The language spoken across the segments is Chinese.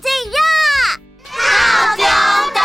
最热，套丢岛。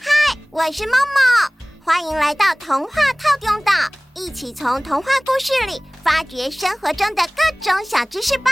嗨，我是梦梦，欢迎来到童话套丢岛，一起从童话故事里发掘生活中的各种小知识吧。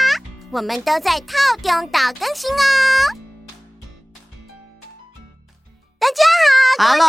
我们都在套丢岛更新哦。大家好，Hello，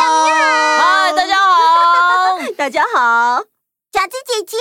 嗨，大家好，大家好，小鸡姐姐，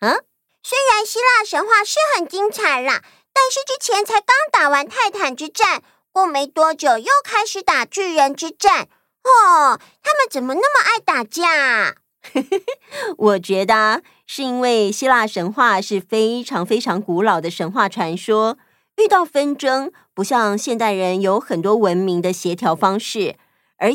嗯，虽然希腊神话是很精彩啦。但是之前才刚打完泰坦之战，过没多久又开始打巨人之战。哦，他们怎么那么爱打架？我觉得是因为希腊神话是非常非常古老的神话传说，遇到纷争不像现代人有很多文明的协调方式，而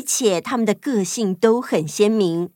且他们的个性都很鲜明。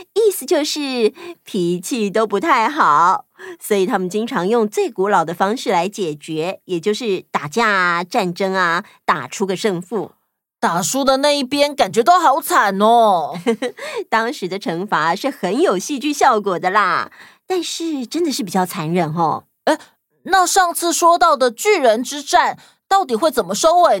意思就是脾气都不太好，所以他们经常用最古老的方式来解决，也就是打架啊、战争啊，打出个胜负。打输的那一边感觉都好惨哦。当时的惩罚是很有戏剧效果的啦，但是真的是比较残忍哦。哎，那上次说到的巨人之战到底会怎么收尾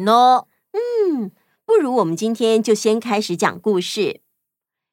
呢？嗯，不如我们今天就先开始讲故事。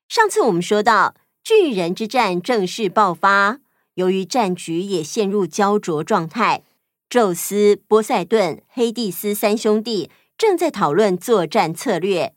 上次我们说到，巨人之战正式爆发，由于战局也陷入胶着状态，宙斯、波塞顿、黑帝斯三兄弟正在讨论作战策略。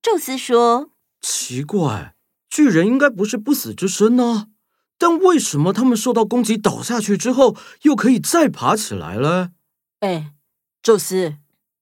宙斯说：“奇怪，巨人应该不是不死之身呢，但为什么他们受到攻击倒下去之后，又可以再爬起来了？”哎，宙斯，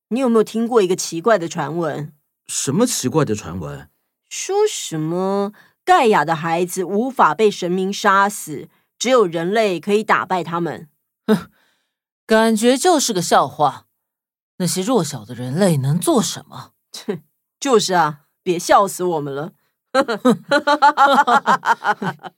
你有没有听过一个奇怪的传闻？什么奇怪的传闻？说什么盖亚的孩子无法被神明杀死，只有人类可以打败他们。哼，感觉就是个笑话。那些弱小的人类能做什么？哼，就是啊，别笑死我们了。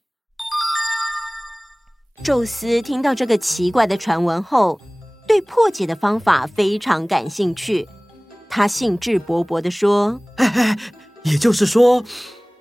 宙斯听到这个奇怪的传闻后，对破解的方法非常感兴趣。他兴致勃勃地说：“嘿嘿。”也就是说，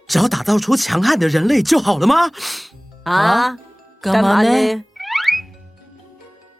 只要打造出强悍的人类就好了吗？啊，干嘛呢？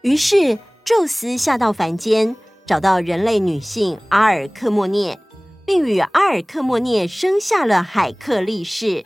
于是，宙斯下到凡间，找到人类女性阿尔克莫涅，并与阿尔克莫涅生下了海克力士。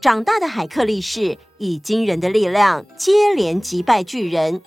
长大的海克力士以惊人的力量接连击败巨人，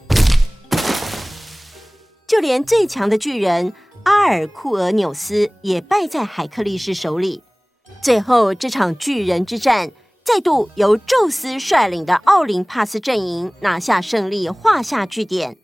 就连最强的巨人阿尔库尔纽斯也败在海克力士手里。最后，这场巨人之战再度由宙斯率领的奥林帕斯阵营拿下胜利，画下句点。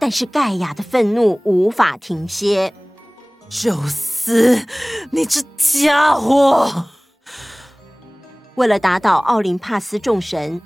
但是盖亚的愤怒无法停歇。宙斯，你这家伙！为了打倒奥林帕斯众神，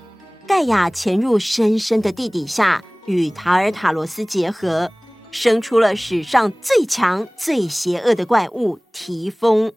盖亚潜入深深的地底下，与塔尔塔罗斯结合，生出了史上最强、最邪恶的怪物提丰。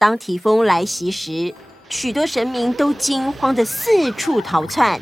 当提风来袭时，许多神明都惊慌的四处逃窜，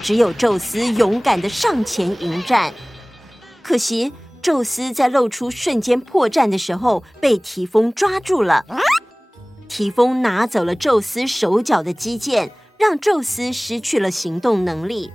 只有宙斯勇敢的上前迎战。可惜，宙斯在露出瞬间破绽的时候被提风抓住了。提风拿走了宙斯手脚的肌腱，让宙斯失去了行动能力。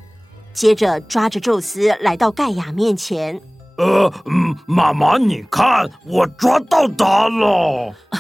接着，抓着宙斯来到盖亚面前。呃，嗯，妈妈，你看，我抓到他了。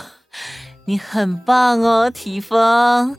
你很棒哦，提丰，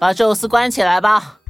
把宙斯关起来吧。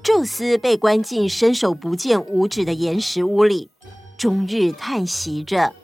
宙斯被关进伸手不见五指的岩石屋里，终日叹息着：“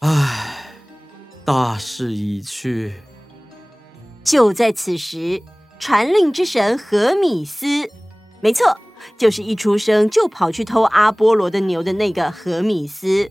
唉，大势已去。”就在此时，传令之神荷米斯，没错，就是一出生就跑去偷阿波罗的牛的那个荷米斯，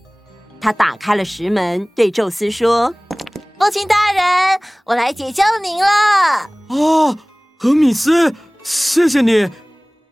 他打开了石门，对宙斯说。父亲大人，我来解救您了。啊，何米斯，谢谢你。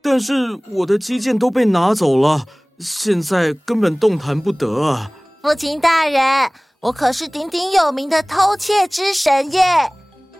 但是我的肌腱都被拿走了，现在根本动弹不得啊。父亲大人，我可是鼎鼎有名的偷窃之神耶！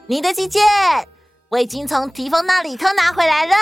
您的肌腱，我已经从提丰那里偷拿回来了。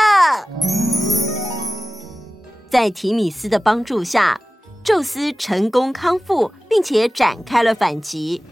在提米斯的帮助下，宙斯成功康复，并且展开了反击。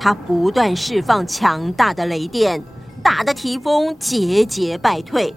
他不断释放强大的雷电，打得提丰节节败退。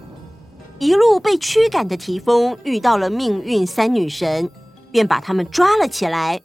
一路被驱赶的提丰遇到了命运三女神，便把他们抓了起来。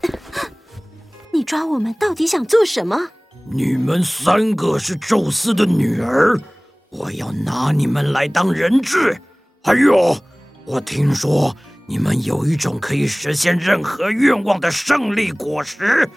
你抓我们到底想做什么？你们三个是宙斯的女儿，我要拿你们来当人质。还有，我听说你们有一种可以实现任何愿望的胜利果实，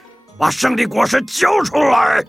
把胜利果实交出来。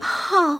好。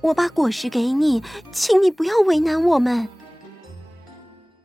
我把果实给你，请你不要为难我们。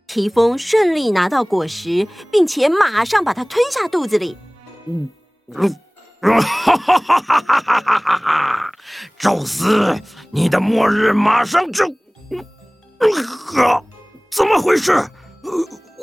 提丰顺利拿到果实，并且马上把它吞下肚子里。嗯，哈哈哈哈哈哈！宙斯，你的末日马上就……啊，怎么回事？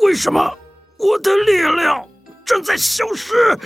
为什么我的力量正在消失？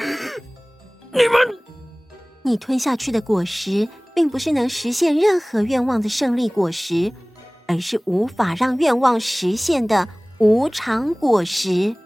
你们，你吞下去的果实。并不是能实现任何愿望的胜利果实，而是无法让愿望实现的无常果实。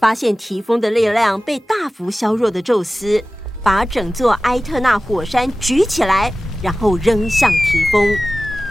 发现提丰的力量被大幅削弱的宙斯，把整座埃特纳火山举起来，然后扔向提丰，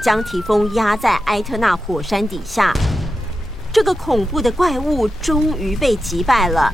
将提丰压在埃特纳火山底下。这个恐怖的怪物终于被击败了。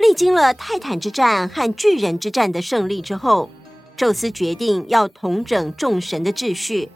历经了泰坦之战和巨人之战的胜利之后，宙斯决定要统整众神的秩序，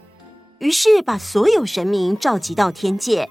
于是把所有神明召集到天界。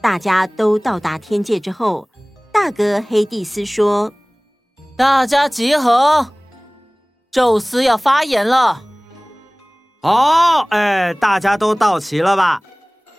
大家都到达天界之后，大哥黑帝斯说：“大家集合，宙斯要发言了。”好，哎，大家都到齐了吧？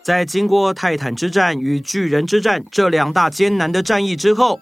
在经过泰坦之战与巨人之战这两大艰难的战役之后。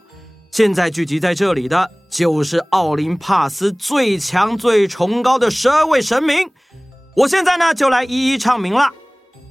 现在聚集在这里的就是奥林帕斯最强、最崇高的十二位神明。我现在呢，就来一一唱名了。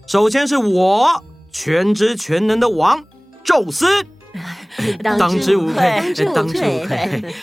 首先是我，全知全能的王宙斯，当之无愧，当之无愧。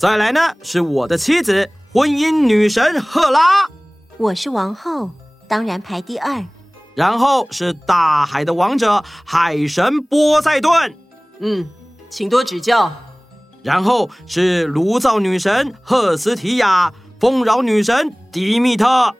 再来呢，是我的妻子，婚姻女神赫拉。我是王后，当然排第二。然后是大海的王者，海神波塞顿。嗯。请多指教。然后是炉灶女神赫斯提亚，丰饶女神迪密特。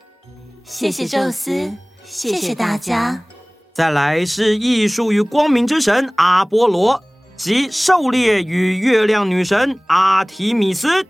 谢谢宙斯，谢谢大家。再来是艺术与光明之神阿波罗及狩猎与月亮女神阿提米斯。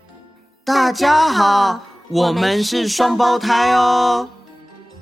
大家好，我们是双胞胎哦。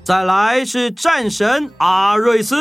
再来是战神阿瑞斯。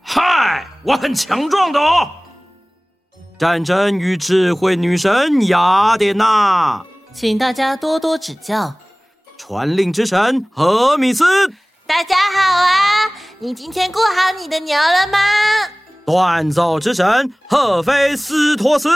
嗨，我很强壮的哦。战争与智慧女神雅典娜，请大家多多指教。传令之神荷米斯，大家好啊！你今天过好你的牛了吗？锻造之神赫菲斯托斯，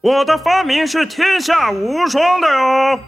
我的发明是天下无双的哟。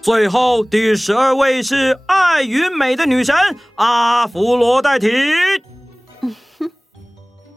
最后第十二位是爱与美的女神阿芙罗代提。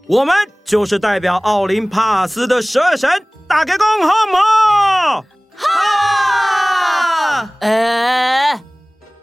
我们就是代表奥林帕斯的十二神，大家恭贺嘛！哈！哎，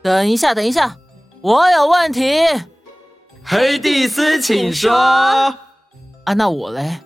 等一下，等一下，我有问题。黑帝斯，请说。啊，那我嘞？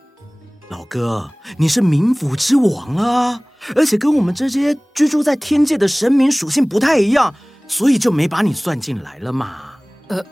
老哥，你是冥府之王啊，而且跟我们这些居住在天界的神明属性不太一样，所以就没把你算进来了嘛。呃，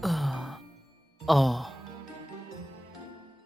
呃，哦。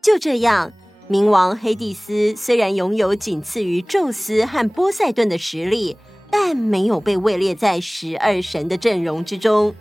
就这样，冥王黑帝斯虽然拥有仅次于宙斯和波塞顿的实力，但没有被位列在十二神的阵容之中。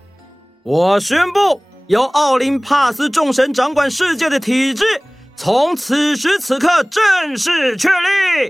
我宣布，由奥林帕斯众神掌管世界的体制，从此时此刻正式确立，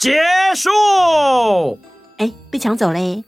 结束。哎，被抢走嘞！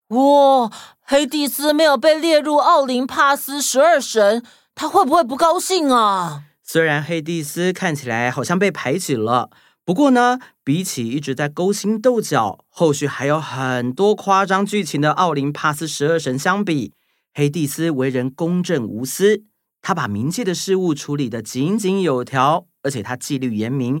哇，黑帝斯没有被列入奥林帕斯十二神。他会不会不高兴啊？虽然黑帝斯看起来好像被排挤了，不过呢，比起一直在勾心斗角、后续还有很多夸张剧情的奥林帕斯十二神相比，黑帝斯为人公正无私，他把冥界的事物处理得井井有条，而且他纪律严明，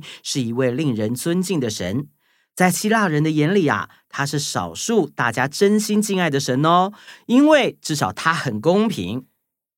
是一位令人尊敬的神。在希腊人的眼里啊，他是少数大家真心敬爱的神哦，因为至少他很公平。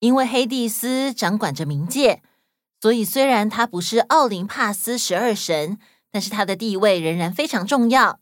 因为黑帝斯掌管着冥界，所以虽然他不是奥林帕斯十二神，但是他的地位仍然非常重要。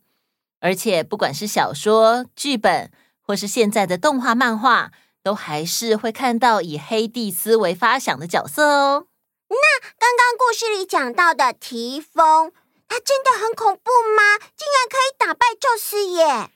而且不管是小说、剧本，或是现在的动画、漫画，都还是会看到以黑帝斯为发想的角色哦。那刚刚故事里讲到的提丰，他真的很恐怖吗？竟然可以打败宙斯耶！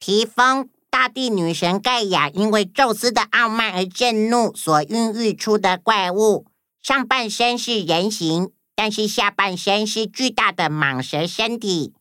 提丰，大地女神盖亚因为宙斯的傲慢而震怒所孕育出的怪物，上半身是人形，但是下半身是巨大的蟒蛇身体。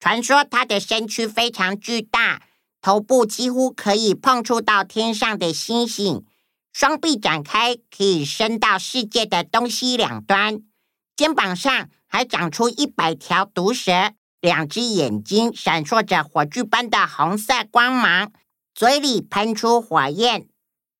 传说它的身躯非常巨大，头部几乎可以碰触到天上的星星，双臂展开可以伸到世界的东西两端，肩膀上还长出一百条毒蛇，两只眼睛闪烁着火炬般的红色光芒，嘴里喷出火焰。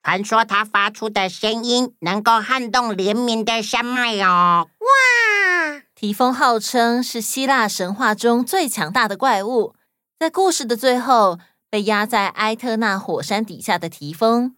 传说它发出的声音能够撼动连绵的山脉哦！哇！提丰号称是希腊神话中最强大的怪物，在故事的最后，被压在埃特纳火山底下的提丰，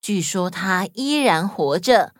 据说它依然活着，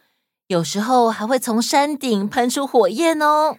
有时候还会从山顶喷出火焰哦！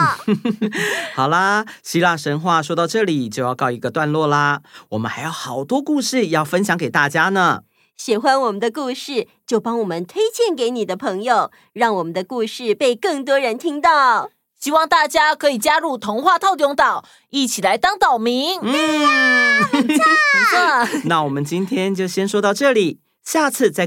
好啦，希腊神话说到这里就要告一个段落啦，我们还有好多故事要分享给大家呢。喜欢我们的故事，就帮我们推荐给你的朋友，让我们的故事被更多人听到。希望大家可以加入童话套中岛，一起来当岛民。嗯，没错。那我们今天就先说到这里，下次再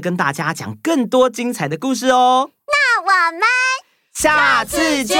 跟大家讲更多精彩的故事哦。那我们下次见，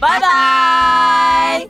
拜拜。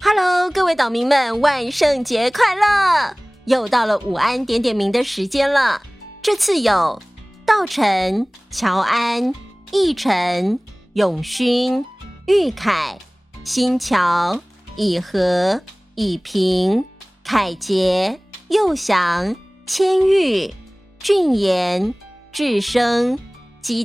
Hello，各位岛民们，万圣节快乐！又到了午安点点名的时间了。这次有道成、乔安、奕晨、永勋、玉凯、新桥、以和、以平、凯杰、佑祥、千玉、俊言、智生、鸡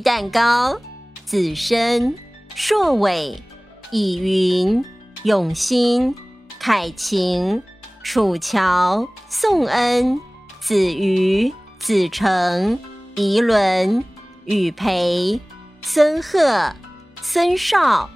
蛋糕、子申、硕伟、以云。永新、凯晴、楚乔、宋恩、子瑜、子成、怡伦、雨培、孙鹤、孙少、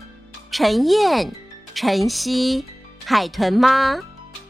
陈燕、陈曦、海豚妈，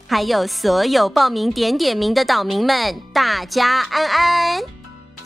还有所有报名点点名的岛民们，大家安安！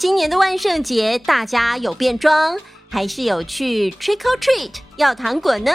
今年的万圣节，大家有变装，还是有去 trick or treat 要糖果呢？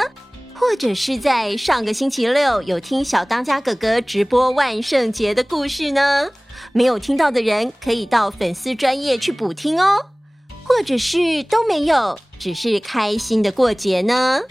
或者是在上个星期六有听小当家哥哥直播万圣节的故事呢？没有听到的人可以到粉丝专业去补听哦。或者是都没有，只是开心的过节呢？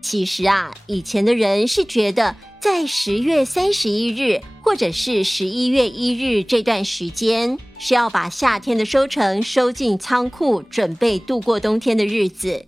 其实啊，以前的人是觉得在十月三十一日或者是十一月一日这段时间是要把夏天的收成收进仓库，准备度过冬天的日子。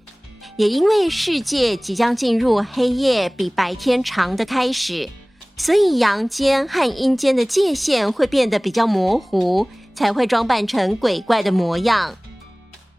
也因为世界即将进入黑夜比白天长的开始，所以阳间和阴间的界限会变得比较模糊，才会装扮成鬼怪的模样。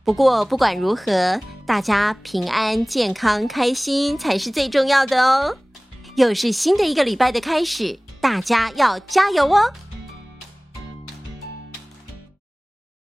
不过不管如何，大家平安、健康、开心才是最重要的哦。又是新的一个礼拜的开始，大家要加油哦！